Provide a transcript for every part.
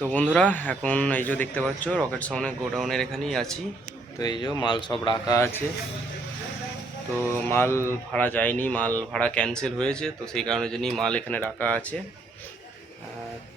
তো বন্ধুরা, এখন এই যে দেখতে পাচ্ছ, রকেট সাউন্ডের গোডাউনের এখানেই আছি। তো এই যে মাল সব রাখা আছে। তো মাল ভাড়া যায়নি, মাল ভাড়া ক্যান্সেল হয়েছে, তো সেই কারণের জন্যই মাল এখানে রাখা আছে।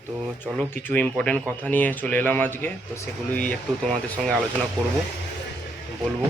তো চলো, কিছু ইম্পর্টেন্ট কথা নিয়ে চলে এলাম আজকে। তো সেগুলোই একটু তোমাদের সঙ্গে আলোচনা করব, বলব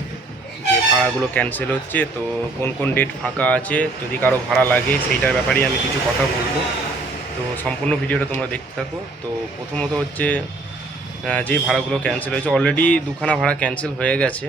যে ভাড়াগুলো ক্যান্সেল হচ্ছে, তো কোন কোন ডেট ফাঁকা আছে, যদি কারও ভাড়া লাগে, সেইটার ব্যাপারেই আমি কিছু কথা বলব। তো সম্পূর্ণ ভিডিওটা তোমরা দেখতে থাকো। তো প্রথমত হচ্ছে যে ভাড়াগুলো ক্যান্সেল হয়েছে অলরেডি দুখানা ভাড়া ক্যান্সেল হয়ে গেছে।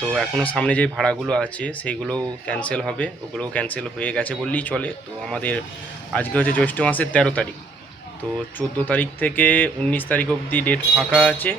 তো এখনও সামনে যে ভাড়াগুলো আছে সেইগুলোও ক্যান্সেল হবে। ওগুলোও ক্যান্সেল হয়ে গেছে বললেই চলে। তো আমাদের আজকে হচ্ছে জ্যৈষ্ঠ মাসের তেরো তারিখ। তো চোদ্দ তারিখ থেকে উনিশ তারিখ অবধি ডেট ফাঁকা আছে।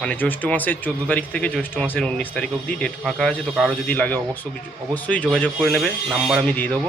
মানে জ্যৈষ্ঠ মাসের চোদ্দ তারিখ থেকে জ্যৈষ্ঠ মাসের উনিশ তারিখ অবধি ডেট ফাঁকা আছে। তো কারও যদি লাগে অবশ্যই অবশ্যই যোগাযোগ করে নেবে। নাম্বার আমি দিয়ে দেবো।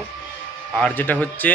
আর যেটা হচ্ছে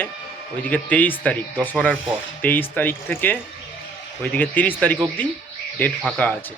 ওইদিকে তেইশ তারিখ দশহরার পর। তেইশ তারিখ থেকে ওইদিকে তিরিশ তারিখ অবধি ডেট ফাঁকা আছে।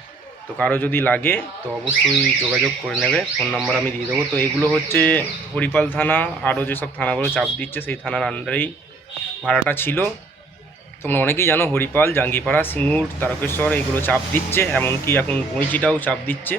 তো কারও যদি লাগে, তো অবশ্যই যোগাযোগ করে নেবে। ফোন নাম্বার আমি দিয়ে দেবো। তো এগুলো হচ্ছে হরিপাল থানা, আরও যেসব থানাগুলো চাপ দিচ্ছে, সেই থানার আন্ডারেই ভাড়াটা ছিল। তোমরা অনেকেই জানো, হরিপাল, জাঙ্গিপাড়া, সিঙ্গুর, তারকেশ্বর, এগুলো চাপ দিচ্ছে। এমনকি এখন বইচিটাও চাপ দিচ্ছে।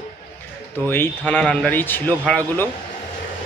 তো এই থানার আন্ডারেই ছিল ভাড়াগুলো।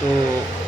তো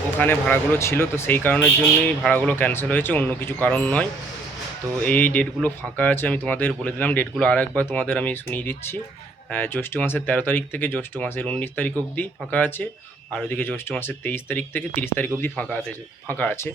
ওখানে ভাড়াগুলো ছিল, তো সেই কারণের জন্যই ভাড়াগুলো ক্যান্সেল হয়েছে, অন্য কিছু কারণ নয়। তো এই ডেটগুলো ফাঁকা আছে, আমি তোমাদের বলে দিলাম। ডেটগুলো আর একবার তোমাদের আমি শুনিয়ে দিচ্ছি। জ্যৈষ্ঠ মাসের তেরো তারিখ থেকে জ্যৈষ্ঠ মাসের উনিশ তারিখ অবধি ফাঁকা আছে, আর ওইদিকে জ্যৈষ্ঠ মাসের তেইশ তারিখ থেকে তিরিশ তারিখ অবধি ফাঁকা আছে ফাঁকা আছে।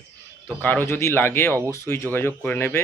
তো কারও যদি লাগে, অবশ্যই যোগাযোগ করে নেবে।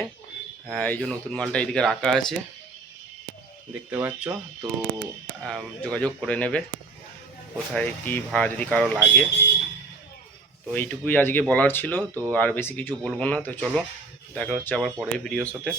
এই যে নতুন মালটা এইদিকে রাখা আছে, দেখতে পাচ্ছ? তো যোগাযোগ করে নেবে। কোথায় কি ভাড়া যদি কারও লাগে। তো এইটুকুই আজকে বলার ছিল, তো আর বেশি কিছু বলব না। তো চলো, দেখা হচ্ছে আবার পরের ভিডিওর সাথে।